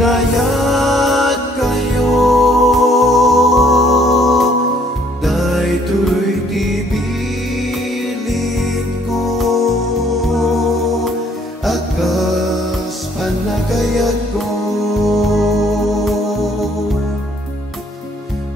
Agiinayat kayo. Daytoy tibilin ko. Akas panagayat ko.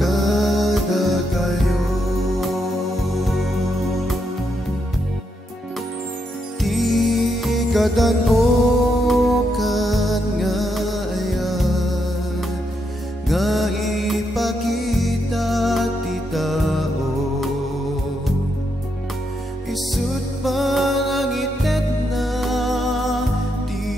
Kada kayo. Di kadanokan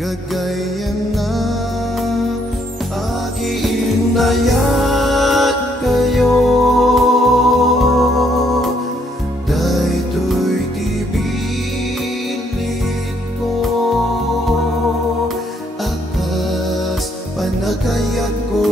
Gagayam na Agiinayat kayo. Daytoy tibilin ko Akas panagayat ko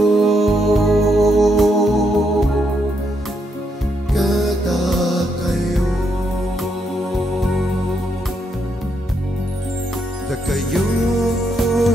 Da kayo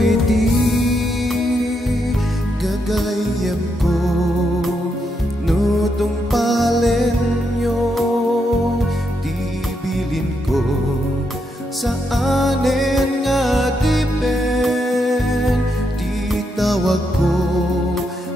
hindi gagayam ko. Nutong palen nyo Di bilin ko. Sa anen nga dipen Di tawag ko.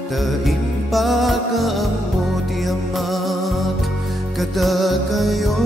Tain pa kaamo di amak Kada kayo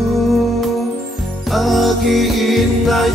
Agiinayat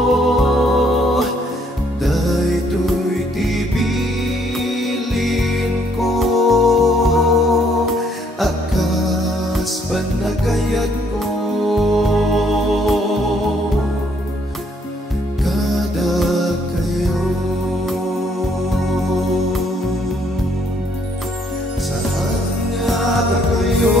Saan nga ba kayo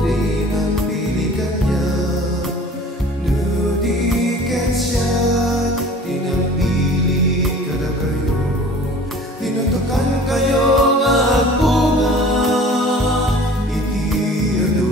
Di nang Nudikan siya Di nang pili kada kayo Tinutukan kayo nga bunga Iti ano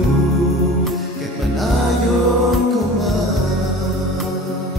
Kahit ko man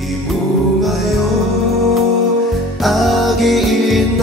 Ibungayo Agiinayat